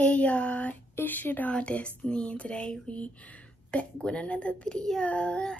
Hey y'all, it's your dog Destinee and today we back with another video.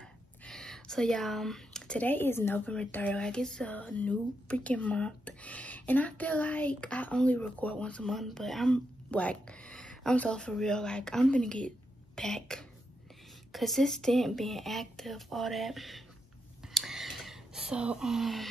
So y'all, today is November 3rd, like it's a new freaking month. And I feel like I only record once a month, but I'm like, I'm so for real, like I'm gonna get back consistent, being active, all that. So, um,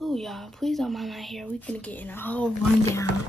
oh y'all, please don't mind my hair. We're gonna get in a whole rundown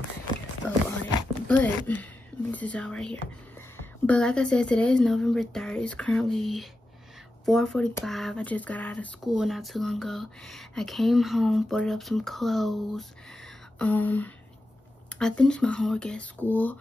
of all that. But this is all right here. But like I said, today is November 3rd. It's currently 4.45. I just got out of school not too long ago. I came home, folded up some clothes. Um, I finished my homework at school,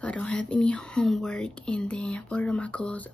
so I don't have any homework. And then folded up my clothes,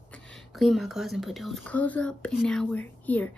cleaned my clothes, and put those clothes up. And now we're here.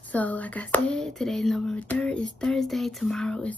So like I said, today is November 3rd. It's Thursday. Tomorrow is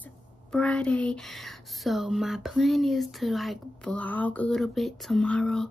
Friday. So my plan is to like vlog a little bit tomorrow.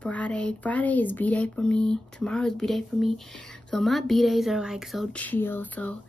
Friday. Friday is B-Day for me. Tomorrow is B-Day for me. So my B-Days are like so chill. So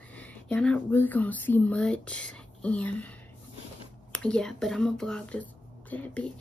y'all not really gonna see much. And yeah, but I'm gonna vlog just that bit.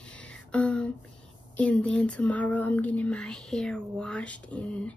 Um, and then tomorrow I'm getting my hair washed and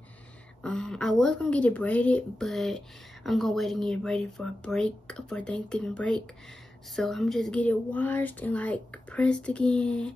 um, I was gonna get it braided, but I'm gonna wait and get it braided for a break, for Thanksgiving break so i'm just get it washed and like pressed again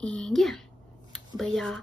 and yeah but y'all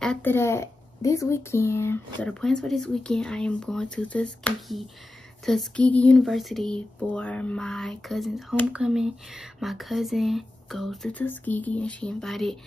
after that this weekend so the plans for this weekend i am going to tuskegee tuskegee university for my cousin's homecoming. My cousin goes to tuskegee and she invited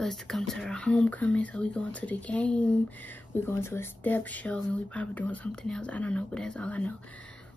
us to come to her homecoming. So we going to the game. We're going to a step show and we probably doing something else. I don't know but that's all i know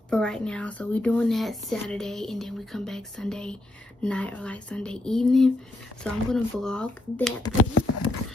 for right now. So we're doing that Saturday and then we come back Sunday night or like Sunday evening. So I'm gonna vlog that for you.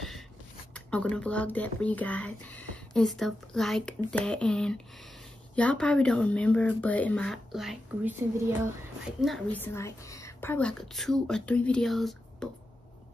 I'm gonna vlog that for you guys and stuff like that. And y'all probably don't remember, but in my like recent video, like not recent, like probably like two or three videos, but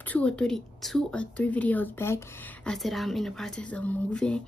two or three, two or three videos back, I said I'm in the process of moving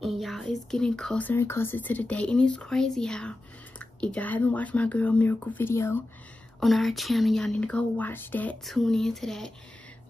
and y'all it's getting closer and closer to the date and it's crazy how if y'all haven't watched my girl miracle video on our channel. Y'all need to go watch that. Tune into that.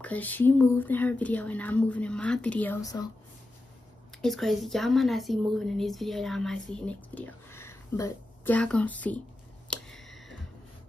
Because she moved in her video and i'm moving in my video. So it's crazy. Y'all might not see moving in this video. Y'all might see next video. But y'all gonna see.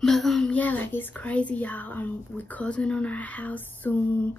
But um yeah like it's crazy y'all. Um we're closing on our house soon.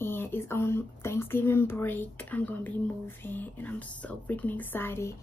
And it's on Thanksgiving break. I'm gonna be moving. And I'm so freaking excited.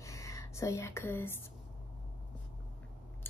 So yeah, cause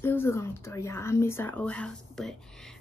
it was a long story, y'all. I miss our old house, but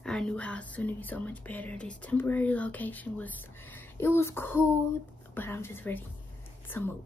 our new house is gonna be so much better. This temporary location was, it was cool, but I'm just ready to move.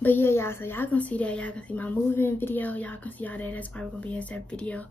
But yeah, y'all, so y'all can see that. Y'all can see my moving video. Y'all can see all that. That's probably gonna be a separate video,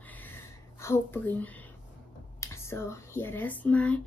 hopefully. So yeah, that's my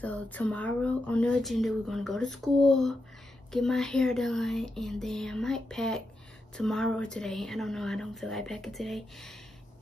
so tomorrow on the agenda, we're gonna go to school, get my hair done, and then I might pack tomorrow or today. I don't know, I don't feel like packing today.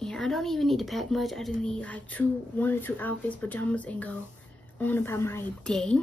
And I don't even need to pack much. I just need like two, one or two outfits, pajamas, and go on about my day.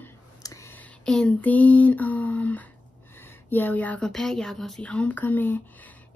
And then, um, yeah, y'all gonna pack, y'all gonna see homecoming.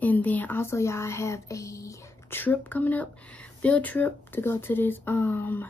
And then also y'all have a trip coming up, field trip to go to this, um,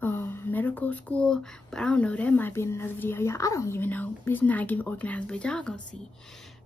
um medical school but i don't know that might be in another video y'all i don't even know it's not getting organized but y'all gonna see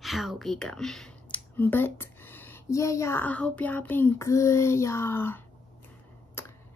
how it go but yeah y'all i hope y'all been good y'all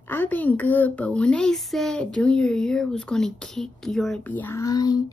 i've been good but when they said junior year was gonna kick your behind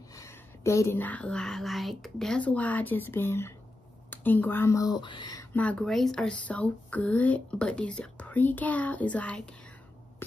they did not lie like that's why i just been in grind mode my grades are so good but this pre-cal is like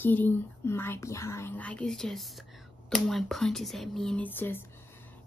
beating my behind. Like it's just throwing punches at me and it's just,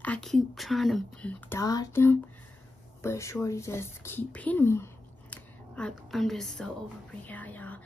I keep trying to dodge them, but Shorty just keep hitting me. Like I'm just so over freak out, y'all.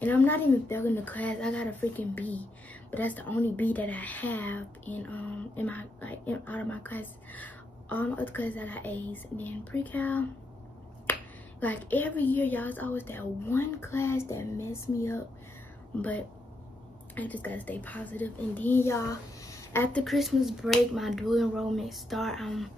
And I'm not even failing the class. I got a freaking B. But that's the only B that I have in um in my like in out of my class. All my other classes that I got A's. And then pre-cal like every year, y'all, it's always that one class that messed me up. But I just gotta stay positive. And then y'all, after Christmas break, my dual enrollment start. I'm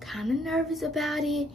kind of nervous about it.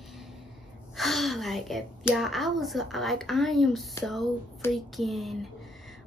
like, y'all, I was like, I am so freaking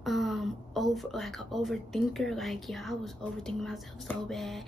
um over like an overthinker. Like yeah i was overthinking myself so bad.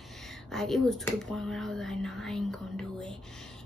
Like it was to the point where i was like nah i ain't gonna do it.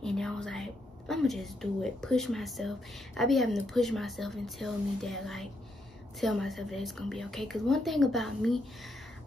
And then i was like i'm gonna just do it. Push myself. I be having to push myself and tell me that like tell myself that it's gonna be okay. Because one thing about me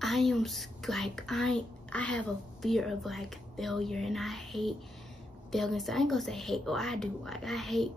i am like i i have a fear of like failure. And i hate failing so i ain't gonna say hate. Or i do. Like i hate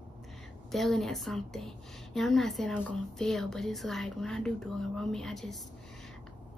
failing at something. And i'm not saying i'm gonna fail but it's like when i do dual enrollment i just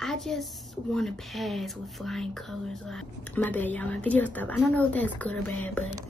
i just want to pass with flying colors. Like my bad y'all. My video stuff i don't know if that's good or bad but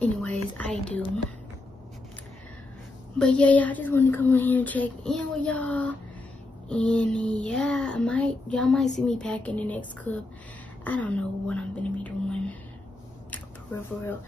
anyways i do. But yeah y'all just want to come in here and check in with y'all. And yeah i might y'all might see me packing the next cup. I don't know what i'm gonna be doing for real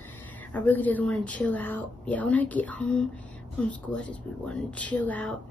I really just want to chill out. Yeah, when I get home from school, I just be wanting to chill out.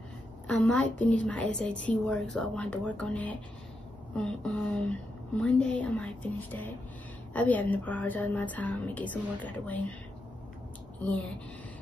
I might finish my SAT work, so I want to work on that. On um, Monday, I might finish that. I'll be having to prioritize my time and get some work out of the way. Yeah,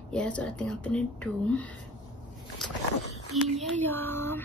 yeah, that's what I think I'm gonna do. Yeah, y'all.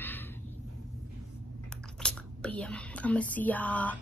But yeah, I'm gonna see y'all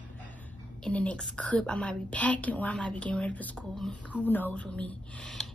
in the next clip i might be packing or i might be getting ready for school. Who knows with me?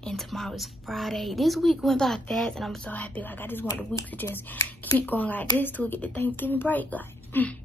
And tomorrow is friday. This week went by fast and i'm so happy. Like i just want the week to just keep going like this till we get the thanksgiving break like mm,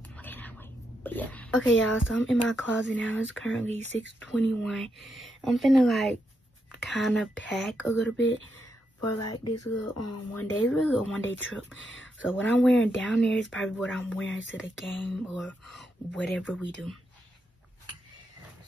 but yeah. Okay y'all so i'm in my closet now. It's currently 6:21. i'm finna like kind of pack a little bit for like this little um one day. It's really a one day trip. So what i'm wearing down there is probably what i'm wearing to the game or whatever we do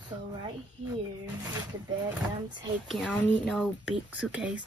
so right here is the bag that I'm taking. I don't need no big suitcase.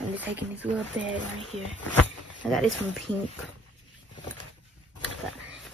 I'm just taking this little bag right here. I got this from Pink.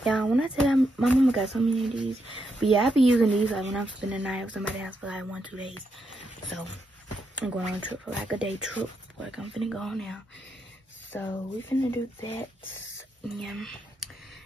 Yeah, when I tell you my mama got so many of these. But yeah, I be using these like when I'm spending the night with somebody else for like one, two days. So I'm going on a trip for like a day trip. Like I'm finna go now. So we finna do that. Yeah.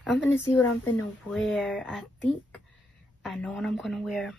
I'm finna see what I'm finna wear. I think I know what I'm gonna wear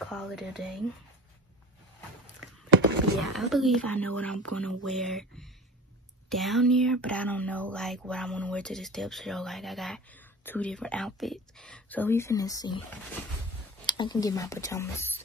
call it a day. But yeah, I believe I know what I'm gonna wear down there, but I don't know like what I'm gonna wear to the steps show. Like I got two different outfits, so we finna see. I can get my pajamas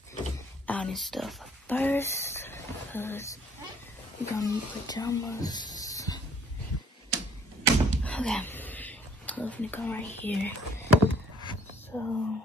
out and stuff first, cause we gonna need pajamas. Okay, I'm gonna go right here. So.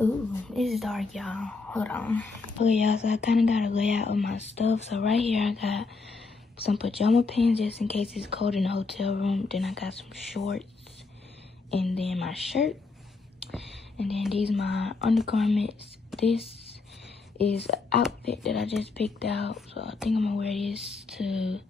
Ooh, it's dark, y'all. Hold on. Oh, okay, y'all, so I kind of got a layout of my stuff. So right here, I got some pajama pants just in case it's cold in the hotel room. Then I got some shorts and then my shirt. And then these my undergarments. This is an outfit that I just picked out. So I think I'm gonna wear this to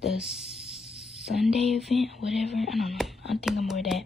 the Sunday event, whatever. I don't know. I think I'm gonna wear that.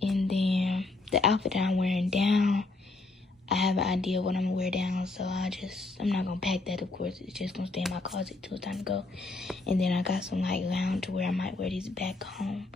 And then the outfit that I'm wearing down, I have an idea what I'm gonna wear down, so I just, I'm not gonna pack that, of course. It's just gonna stay in my closet till it's time to go. And then I got some like lounge to where I might wear these back home.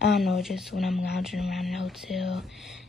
I don't know, just when I'm lounging around the hotel.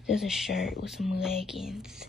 There's a shirt with some leggings.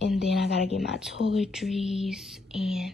And then I gotta get my toiletries. And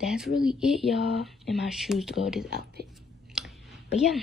that's really it, y'all. And my shoes to go with this outfit. But yeah.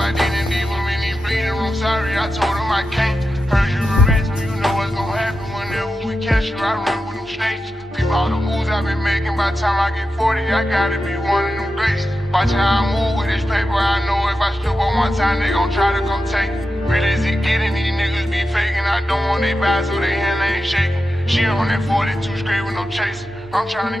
I didn't even really bleeding. I'm sorry, I told him I can't. Heard you were so you know what's gonna happen whenever we catch you. I remember them snakes. People all the moves I've been making. By the time I get 40, I gotta be one of them greats. Watch how I move with this paper. I know if I stoop on one time, they gon' try to come take it. Really is it getting? These niggas be faking. I don't want they buy, so they hand ain't shaking. She on that 42 straight with no chasing. I'm trying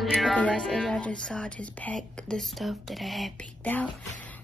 to get out. Okay, guys, as y'all just saw, I just packed the stuff that I had picked out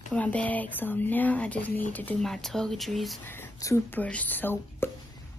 for my bag. So now I just need to do my toiletries, super soap,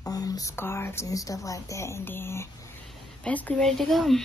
um, scarves and stuff like that. And then basically ready to go.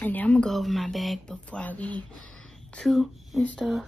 And then I'm gonna go over my bag before I leave too and stuff.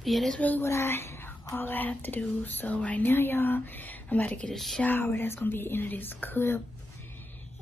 But yeah, that's really what I all I have to do. So right now, y'all, I'm about to get a shower. That's gonna be the end of this clip.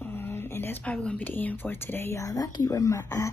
Um, and that's probably gonna be the end for today, y'all. I keep rubbing my eye.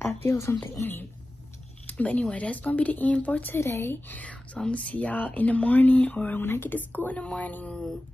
I feel something in it. But anyway, that's gonna be the end for today. So I'm gonna see y'all in the morning or when I get to school in the morning.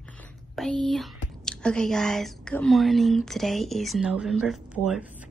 Bye. Okay guys, good morning. Today is November 4th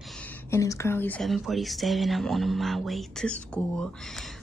and it's currently 7.47. I'm on my way to school.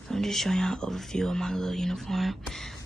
So I'm just showing y'all an overview of my little uniform.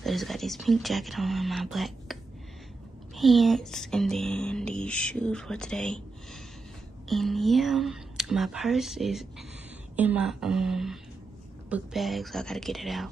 So I just got this pink jacket on, my black pants, and then these shoes for today. And yeah, my purse is in my um book bag, so I gotta get it out.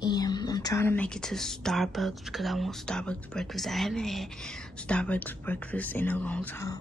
And I'm trying to make it to Starbucks because I want Starbucks breakfast. I haven't had Starbucks breakfast in a long time.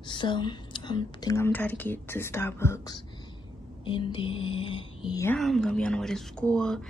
So I think I'm trying to get to Starbucks. And then, yeah, I'm gonna be on the way to school.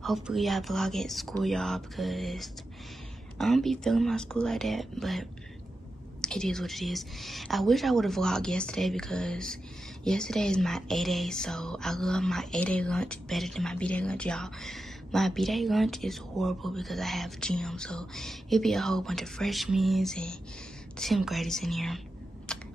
Hopefully I vlog at school, y'all, because I don't be feeling my school like that, but it is what it is. I wish I would have vlogged yesterday because yesterday is my A-Day, so I love my A-Day lunch better than my B-Day lunch, y'all. My B-Day lunch is horrible because I have gym, so it'd be a whole bunch of freshmen and 10th graders in here.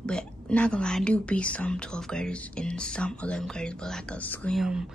But not gonna lie, I do beat some 12th graders and some 11th graders, but like a slim,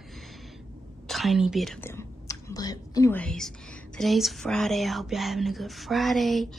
tiny bit of them. But anyways, today's Friday. I hope y'all having a good Friday.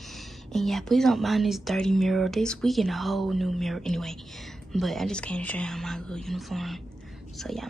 And yeah, please don't mind this dirty mirror. This week in a whole new mirror anyway. But I just can't show y'all my little uniform. So yeah.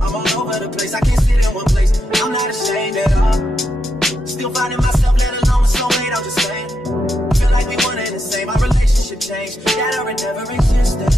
I'm all over the place. I can't sit in one place. I'm not ashamed at all. Still finding myself, let alone soulmate. I'm just. Feel like we the same. Our relationship changed. Existed.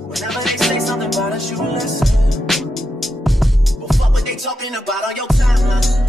Whenever they say something about us, you listen. But fuck what they talking about on your timeline.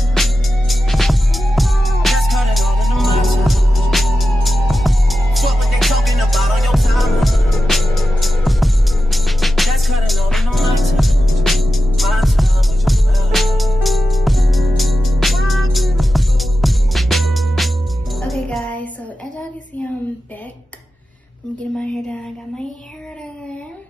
I'm getting my hair done. I got my hair done.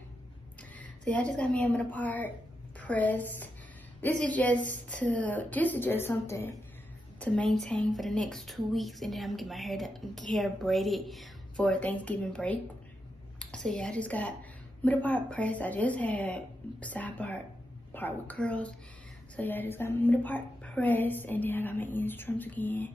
So y'all just got me a middle part pressed. This is just to this is just something to maintain for the next two weeks and then I'm gonna get my hair done, hair braided for Thanksgiving break. So yeah, I just got middle part pressed. I just had side part part with curls. So yeah, I just got middle part pressed and then I got my ends trimmed again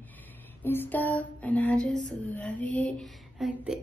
and stuff. And I just love it. Like the.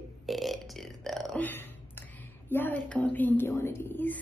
Y'all better come up here and get one of these.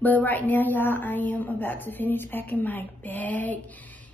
But right now, y'all, I am about to finish packing my bag.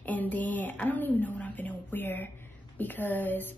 And then I don't even know what I'm gonna wear because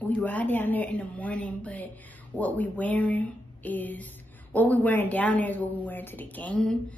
we ride down there in the morning, but what we wearing is what we wearing down there is what we wearing to the game.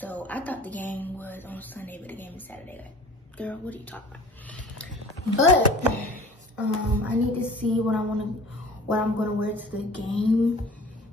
So I thought the game was on Sunday, but the game is Saturday. Like, girl, what are you talking about? But um, I need to see what I want to, what I'm gonna wear to the game,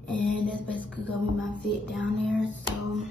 and that's basically gonna be my fit down there. So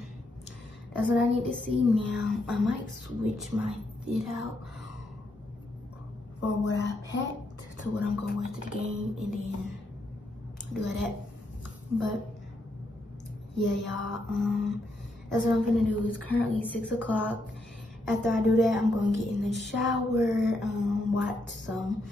that's what I need to see now. I might switch my fit out for what I packed to what I'm gonna wear to the game, and then do that. But yeah, y'all, um, that's what I'm gonna do. It's currently six o'clock. After I do that, I'm gonna get in the shower, um, watch some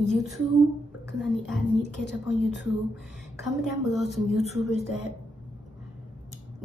YouTube because I need I need to catch up on YouTube. Comment down below some YouTubers that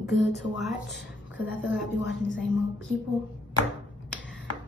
good to watch because I feel like I be watching the same old people.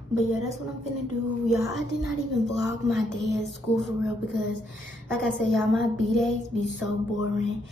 But yeah, that's what I'm gonna do. Y'all, I did not even vlog my day at school for real because like I said, y'all, my B-days be so boring.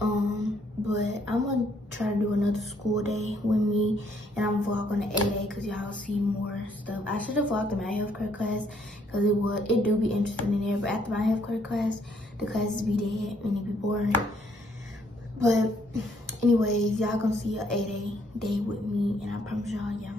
Um, but I'm gonna try to do another school day with me and I'm vlog on the A-day because y'all see more stuff. I should have vlogged in my healthcare class because it would it do be interesting in there. But after my healthcare class, the classes be dead and it be boring. But anyways, y'all gonna see a A-day day with me and I promise y'all, yeah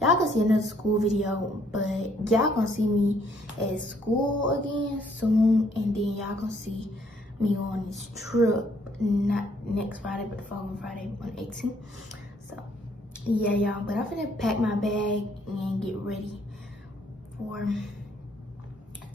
y'all gonna see another school video but y'all gonna see me at school again soon and then y'all gonna see me on this trip not next friday but the following friday on 18th so yeah y'all but i'm gonna pack my bag and get ready for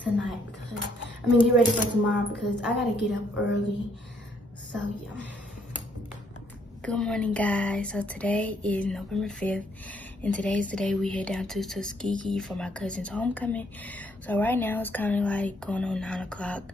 tonight because i mean get ready for tomorrow because i gotta get up early so yeah Good morning, guys. So today is November 5th, and today is the day we head down to Tuskegee for my cousin's homecoming. So right now it's kind of like going on 9 o'clock,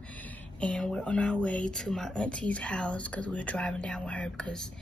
and we're on our way to my auntie's house because we're driving down with her because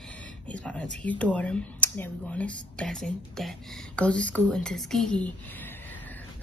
it's my auntie's daughter that we going to, that's in, that goes to school in Tuskegee.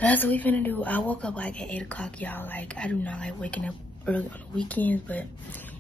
That's what we finna do. I woke up like at 8 o'clock, y'all. Like, I do not like waking up early on the weekends, but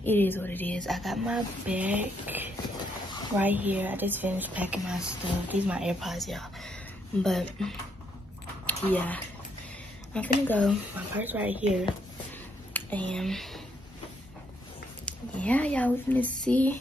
it is what it is. I got my bag right here. I just finished packing my stuff. These my AirPods, y'all. But yeah, I'm gonna go. My purse right here. And yeah, y'all, we gonna see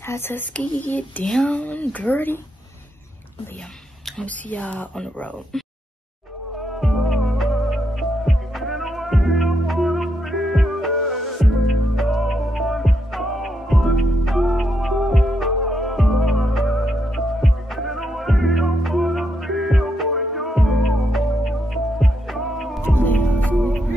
how Tuskegee get down dirty. But yeah, gonna see y'all on the road.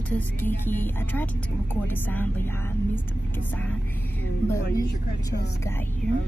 To Tuskegee. I tried to record the sign, but y'all missed the freaking sign. But we just got here.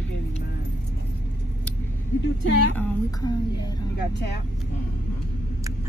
You do tap? Um, we currently at um, You got tap?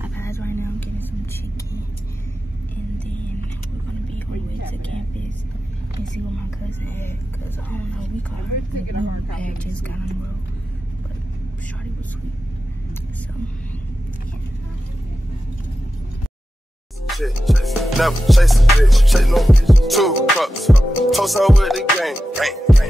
I passed right now. I'm getting some chicken, and then we're gonna be on the way to campus and see what my cousin had. Cause I don't know, we got Alright, the take it, I'm blue bag just got on the road, but Shorty was sweet. So. Shit, never chase a bitch, chase no bitch. Two cups, toast her with the game.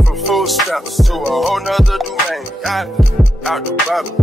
From food stamps to a whole nother domain. It, out the bottom.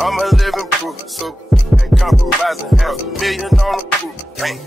I'm a living proof, so ain't compromising. Half a million on the gang,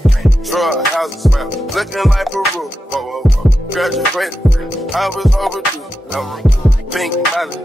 drug houses, looking like Peru. Whoa, whoa, whoa. Graduated, I was overdue. I'm pink money,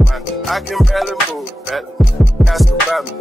I can barely move. Barely. Ask about me,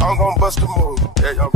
I'm gon' bust a move. Yeah, y'all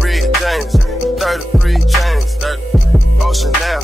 Red James, 33 chains, 30. Ocean now,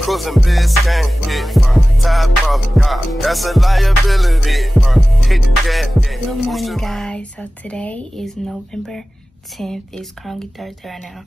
cruising Biscayne, yeah. Top off, God, that's a liability. Hit the gas. Good morning, guys. So today is November 10th. It's currently Thursday right now.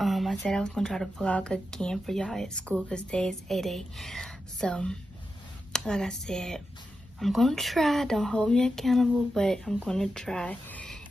Um, I said I was gonna try to vlog again for y'all at school because today is 8A. So, like I said, I'm gonna try. Don't hold me accountable, but I'm gonna try.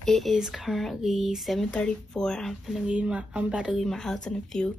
It is currently 7:34. I'm finna leave my. I'm about to leave my house in a few.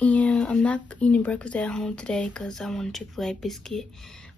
And I'm not eating breakfast at home today because I want a Chick-fil-A biscuit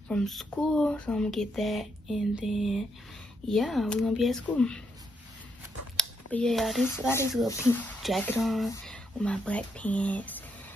from school. So I'm gonna get that. And then, yeah, we're gonna be at school. But yeah, y'all, this got this little pink jacket on with my black pants.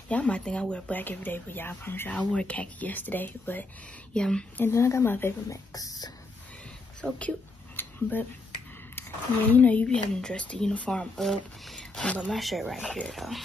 Y'all might think I wear black every day, but y'all, promise y'all, I wore khaki yesterday. But yeah, and then I got my favorite mix. So cute. But yeah, you know, you be having to dress the uniform up. But my shirt right here, though.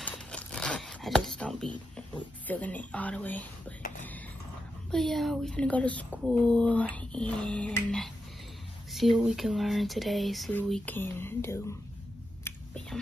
I just don't be feeling it all the way. But, but yeah, we finna go to school and see what we can learn today, see what we can do. But yeah.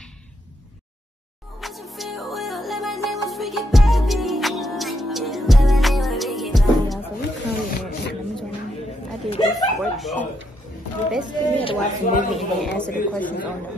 So we in economics right now. I did this worksheet. Basically, we had to watch the movie and then answer the questions on the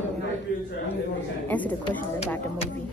um, answer the questions about the movie.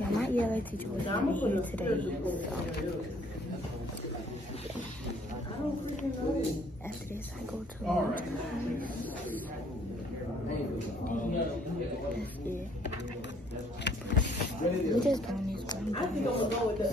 Yeah, my ELA teacher was not here today. So. After this, I go to my That's it. We just doing this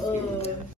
one.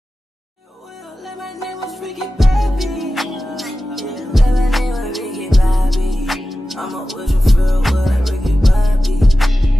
I'ma wish you feel what Ricky Bobby.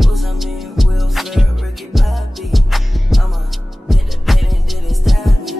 What's I mean, Ferrell, Ricky Bobby. Hit the bait and did it stop me.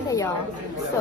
Okay, y'all. So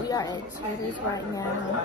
we are at Chili's right now.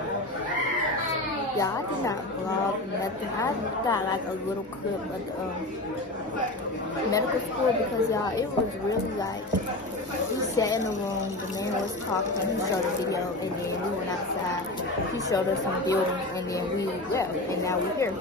Yeah, I did not vlog nothing. I got like a little clip of the um, medical school because y'all, it was really like we sat in the room, the man was talking, he showed a video, and then we went outside. He showed us some buildings, and then we left, and now we're here.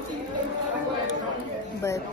but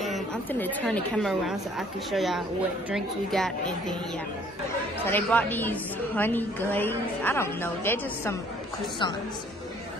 um, I'm finna turn the camera around so I can show y'all what drinks we got and then yeah. So they brought these honey glaze. I don't know. They're just some croissants.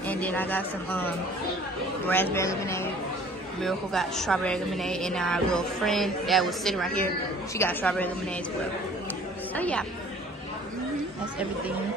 And then I got some um raspberry lemonade. Miracle got strawberry lemonade, and our little friend that was sitting right here, she got strawberry lemonade as well. So yeah, that's everything.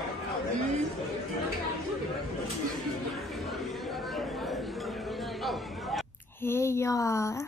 Hey y'all,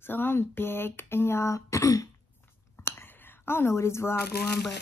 so I'm back, and y'all, I don't know what this vlog going, but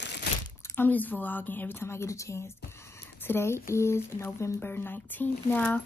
I'm just vlogging every time I get a chance. Today is November 19th now.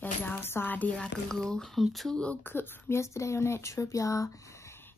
As y'all saw, I did like a little, two little clips from yesterday on that trip, y'all.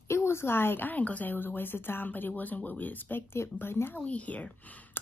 It was like, I ain't gonna say it was a waste of time, but it wasn't what we expected. But now we here.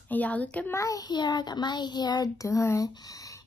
And y'all look at my hair. I got my hair done.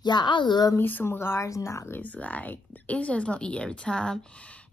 Y'all, I love me some large knotless. Like, it's just gonna eat every time.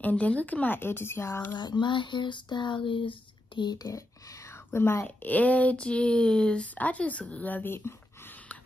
And then look at my edges, y'all. Like, my hairstylist did that with my edges. I just love it.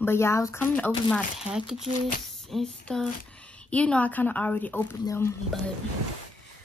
But y'all, I was coming to open my packages and stuff. Even though I kind of already opened them. But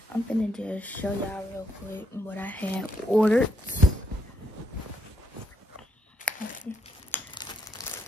I'm gonna just show y'all real quick what I had ordered.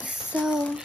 So,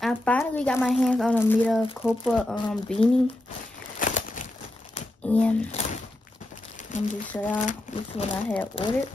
I finally got my hands on a Meta Copa um, beanie. And I'm just show y'all which one I had ordered.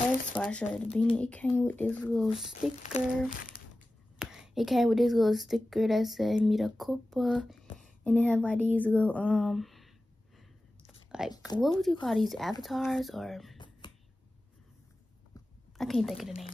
First, before I the beanie, it came with this little sticker. It came with this little sticker that said Meta Copa. And it had like these little, um, like, what would you call these avatars? Or, I can't think of the name.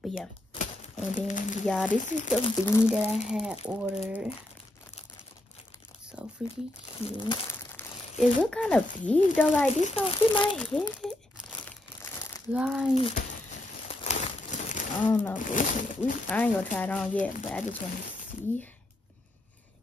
But yeah. And then, y'all, this is the beanie that I had ordered. So freaking cute. It look kind of big though. Like, this don't fit my head. Like, I don't know. But we, we, I ain't gonna try it on yet, but I just want to see.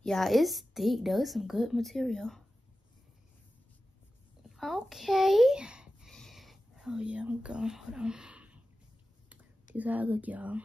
Yeah, it's thick though. It's some good material. Okay. Oh yeah, I'm going. Hold on. This how I look, y'all.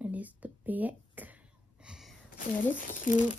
And it's the back. Yeah, this is cute.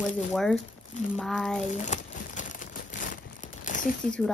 Was it worth my $62?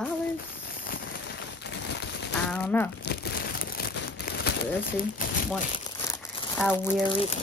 I don't know. Let's see. Once I wear it.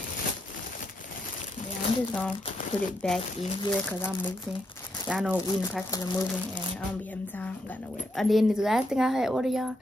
Yeah, I'm just gonna put it back in here because I'm moving. Y'all know we in the process of moving and I don't be having time. I Got nowhere. And then the last thing I had ordered, y'all,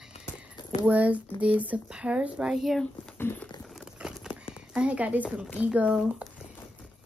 was this purse right here. I had got this from Ego.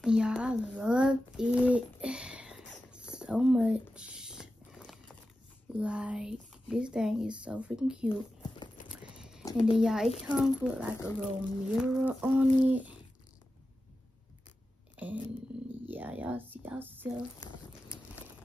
Y'all, I love it so much. Like, this thing is so freaking cute. And then y'all, it comes with like a little mirror on it. And yeah, y'all see yourself.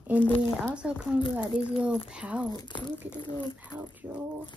And then it also comes with like this little pouch. Look at this little pouch, y'all.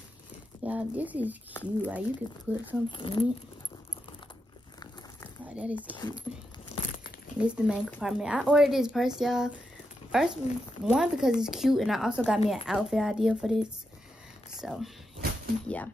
Yeah, this is cute. Like you could put something in it. Like, that is cute. And this is the main compartment. I ordered this purse, y'all. First, one because it's cute, and I also got me an outfit idea for this. So, yeah.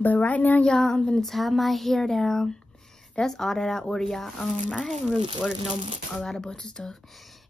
But right now, y'all, I'm gonna tie my hair down. That's all that I ordered, y'all. Um, I haven't really ordered no a lot of bunch of stuff.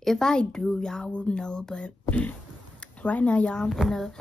If I do, y'all will know. But right now, y'all, I'm gonna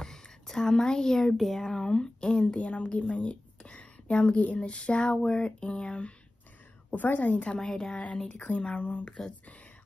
tie my hair down, and then I'm getting my then I'm gonna get in the shower. And well, first I need to tie my hair down. I need to clean my room because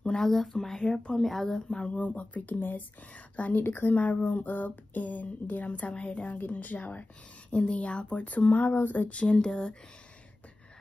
when I left for my hair appointment, I left my room a freaking mess. So I need to clean my room up, and then I'm gonna tie my hair down, get in the shower, and then y'all for tomorrow's agenda.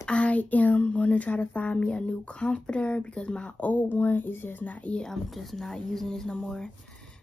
I am going to try to find me a new comforter because my old one is just not it. I'm just not using this no more.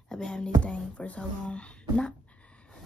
I've been having this thing for so long. Not,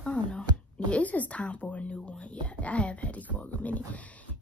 I don't know. Yeah, it's just time for a new one. Yeah, I have had this for a minute.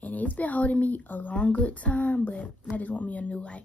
And it's been holding me a long good time, but I just want me a new, like,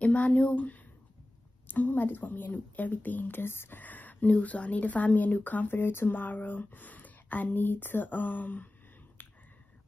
in my new, I just want me a new, everything just new. So I need to find me a new comforter tomorrow. I need to, um,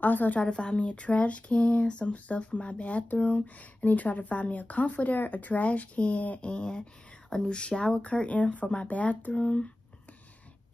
also try to find me a trash can, some stuff for my bathroom. I need to try to find me a comforter, a trash can, and a new shower curtain for my bathroom.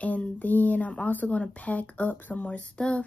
And then I'm also going to pack up some more stuff.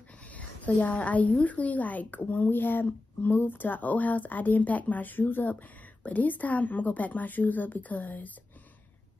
So So y'all, I usually like when we have moved to our old house, I didn't pack my shoes up. But this time I'm gonna go pack my shoes up because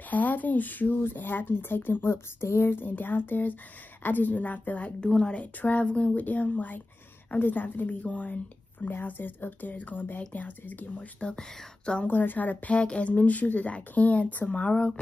having shoes and having to take them upstairs and downstairs, I just do not feel like doing all that traveling with them. Like I'm just not gonna be going from downstairs upstairs, going back downstairs, get more stuff. So I'm gonna try to pack as many shoes as I can tomorrow.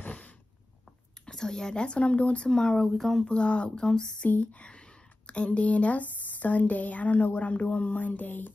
So yeah, that's what I'm doing tomorrow. We're gonna vlog, we're gonna see. And then that's Sunday. I don't know what I'm doing Monday.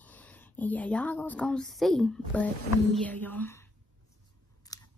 And yeah, y'all gonna, see. But mm, mm. yeah, y'all.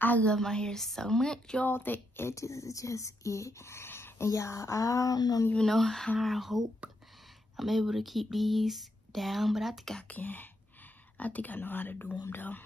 I love my hair so much, y'all. The edges is just it. And y'all, I don't even know how I hope I'm able to keep these down. But I think I can. I think I know how to do them, though.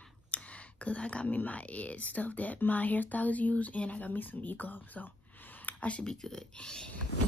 Because I got me my edge stuff that my hairstylists use. And I got me some eco. So, I should be good.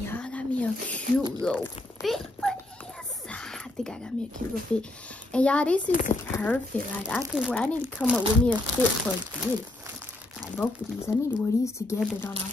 Y'all got me a cute little fit I think I got me a cute little fit. And y'all, this is perfect. Like, I can wear, I need to come up with me a fit for this. Like, both of these. I need to wear these together, don't I?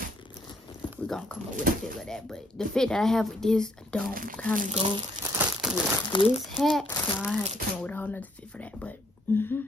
We're gonna come up with a fit like that. But the fit that I have with this don't kind of go with this hat. So I have to come up with a whole nother fit for that. But, mm-hmm.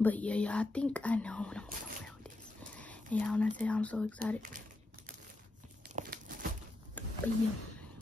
But yeah, y'all, I think I know what I'm gonna wear with this. And y'all, when I say I'm so excited. But yeah,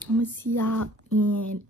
I'm gonna see y'all in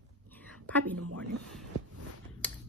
probably in the morning.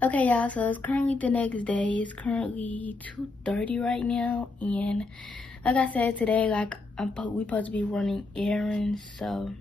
Okay, y'all, so it's currently the next day. It's currently 2.30 right now. And like I said today, like I'm we supposed to be running errands. So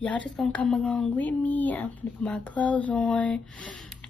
y'all just gonna come along with me. I'm gonna put my clothes on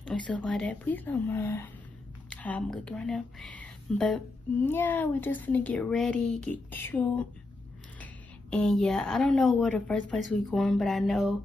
and stuff like that. Please don't mind how I'm looking right now. But yeah, we're just gonna get ready, get cute. And yeah, I don't know where the first place we're going, but I know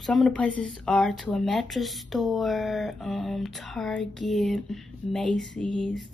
some of the places are to a mattress store, um, Target, Macy's,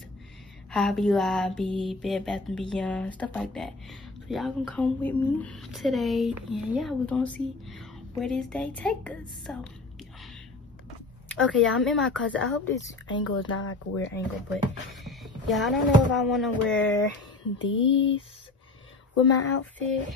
Hobby Lobby, Bed Bath & Beyond, stuff like that. So y'all can come with me today. And yeah, we're gonna see where this day take us. So. Okay, yeah, I'm in my closet. I hope this angle is not like a weird angle, but yeah, I don't know if I wanna wear these with my outfit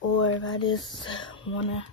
or if I just wanna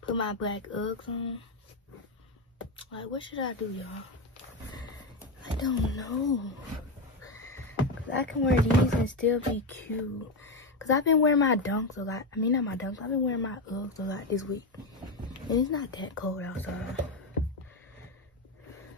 put my black Uggs on. Like, what should I do, y'all? I don't know. Cause I can wear these and still be cute. Cause I've been wearing my dunks a lot. I mean, not my dunks. I've been wearing my Uggs a lot this week. And it's not that cold outside.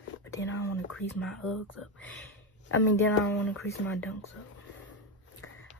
But then I don't want to crease my Uggs up. I mean, then I don't want to crease my dunks up.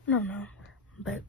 I don't know. But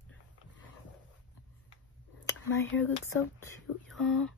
my hair looks so cute, y'all.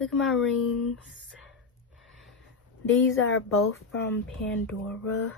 Look at my rings. These are both from Pandora.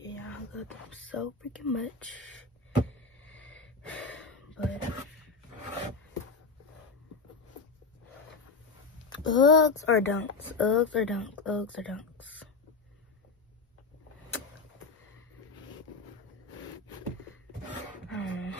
Yeah, I love them so freaking much. But Uggs or dunks? Uggs or dunks? Uggs or dunks?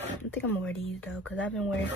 I think I'm gonna wear these though, cause I've been wearing,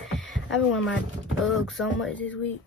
I've been wearing my Uggs so much this week.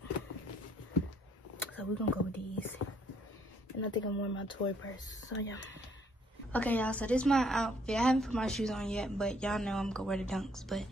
So we're gonna go with these. And I think I'm wearing my toy purse. So yeah. Okay, y'all. So this is my outfit. I haven't put my shoes on yet, but y'all know I'm gonna wear the dunks. But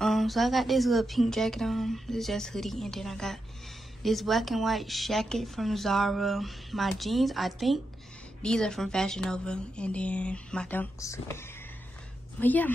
um, so I got this little pink jacket on. This is just hoodie, and then I got this black and white jacket from Zara. My jeans, I think these are from Fashion Nova, and then my dunks. But yeah,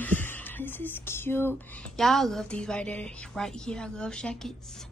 this is cute. Y'all love these right there, right here. I love jackets.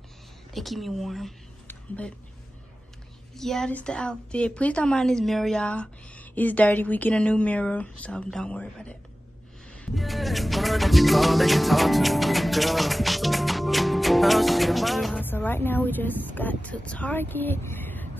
They keep me warm. But yeah, this is the outfit. Please don't mind this mirror, y'all. It's dirty. We get a new mirror, so don't worry about it. so right now we just got to Target.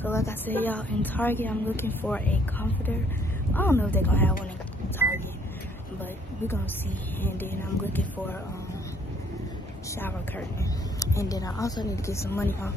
So like I said, y'all, in Target, I'm looking for a comforter. I don't know if they're gonna have one in Target but we're gonna see. And then i'm looking for um shower curtain. And then i also need to get some money off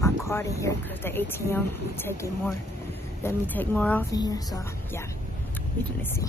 my card in here because the atm take it more let me take more off in here. So yeah we gonna see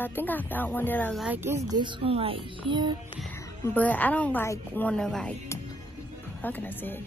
I think I found one that I like. It's this one right here. But I don't like want to like, how can I say it?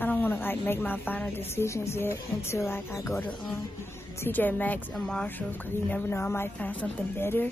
I don't want to like make my final decisions yet until like I go to um, TJ Maxx and Marshalls because you never know, I might find something better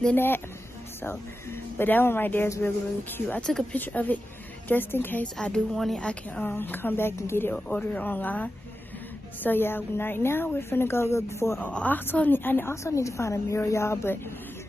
than that. So, but that one right there is really, really cute. I took a picture of it just in case I do want it. I can um, come back and get it or order it online. So yeah, right now we're finna go look for. Also, I also need to find a mirror, y'all, but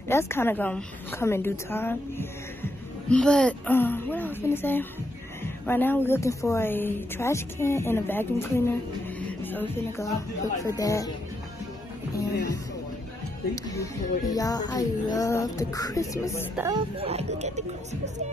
that's kind of gonna come in due time. But um, what I was gonna say, right now we're looking for a trash can and a vacuum cleaner. So we're gonna go look for that. And y'all, I love the Christmas stuff. Like, look at the Christmas stuff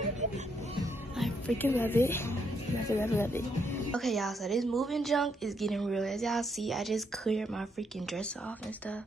I freaking love it. Love it, love it, love it. Okay, y'all, so this moving junk is getting real. As y'all see, I just cleared my freaking dresser off and stuff.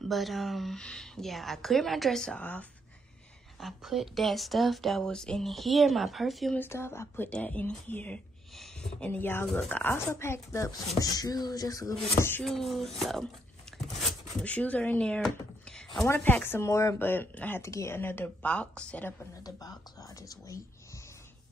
But, um, yeah, I cleared my dresser off. I put that stuff that was in here, my perfume and stuff, I put that in here. And y'all look, I also packed up some shoes, just a little bit of shoes. So, the shoes are in there. I want to pack some more, but I have to get another box, set up another box, so I'll just wait.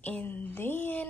And then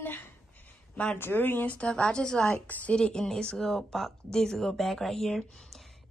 my jewelry and stuff, I just like sit it in this little box, this little bag right here.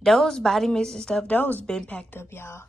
Those body mist and stuff, those been packed up, y'all.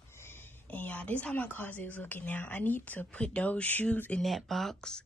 And y'all, this is how my closet is looking now. I need to put those shoes in that box.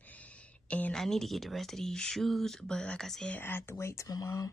And I need to get the rest of these shoes. But like I said, I have to wait till my mom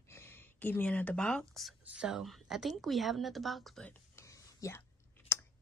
give me another box. So I think we have another box, but yeah.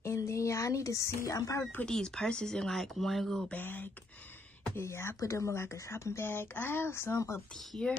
And then yeah, I need to see. I'm probably put these purses in like one little bag. Yeah, I put them in like a shopping bag. I have some up here.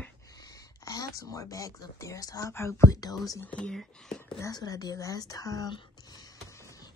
I have some more bags up there, so I'll probably put those in here. That's what I did last time.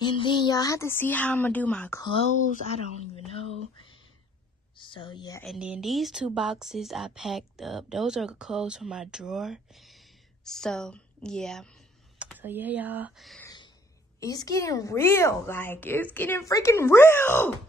And then y'all have to see how I'm gonna do my clothes. I don't even know. So yeah, and then these two boxes I packed up. Those are clothes from my drawer. So yeah. So yeah, y'all. It's getting real. Like it's getting freaking real.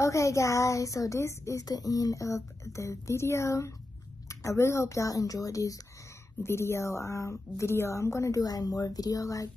Okay guys, so this is the end of the video. I really hope y'all enjoyed this video. Um, video. I'm gonna do like more video like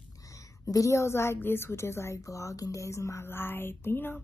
videos like this, which is like vlogging days of my life. You know,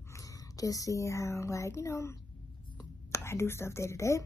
just seeing how like you know I do stuff day to day.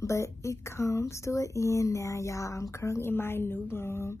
But it comes to an end now, y'all. I'm currently in my new room.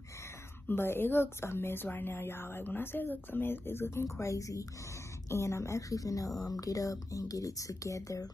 But it looks a mess right now, y'all. Like, when I say it looks a mess, it's looking crazy and I'm actually gonna um get up and get it together.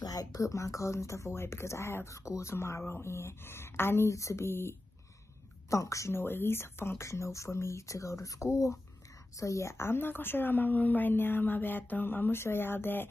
Like put my clothes and stuff away because I have school tomorrow and I need to be functional at least functional for me to go to school. So yeah I'm not gonna show y'all my room right now my bathroom. I'm gonna show y'all that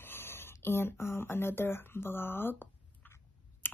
in um another vlog.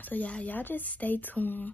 So yeah y'all just stay tuned.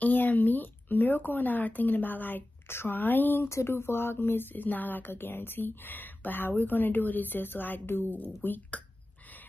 And me miracle and I are thinking about like trying to do vlogmas. Is not like a guarantee but how we're gonna do it is just like do week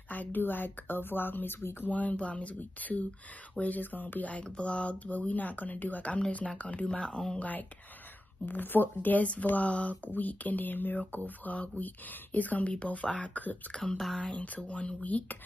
like do like a vlogmas week one vlogmas week two where it's just gonna be like vlogs but we're not gonna do like i'm just not gonna do my own like this vlog week and then miracle vlog week. It's gonna be both our clips combined into one week.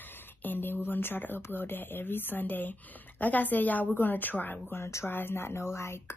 And then we're gonna try to upload that every sunday. Like i said y'all we're gonna try. We're gonna try. It's not no like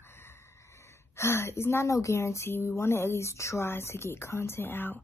it's not no guarantee. We want to at least try to get content out.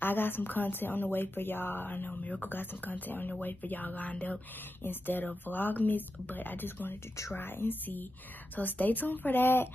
I got some content on the way for y'all. I know Miracle got some content on the way for y'all lined up instead of Vlogmas, but I just wanted to try and see. So stay tuned for that.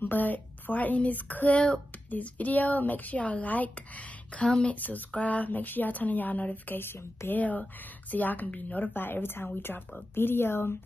But before I end this clip, this video, make sure y'all like, comment, subscribe. Make sure y'all turn on y'all notification bell so y'all can be notified every time we drop a video.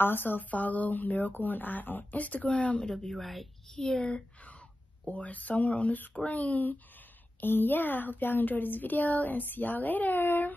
Also follow Miracle and I on Instagram. It'll be right here or somewhere on the screen. And yeah, I hope y'all enjoyed this video and see y'all later.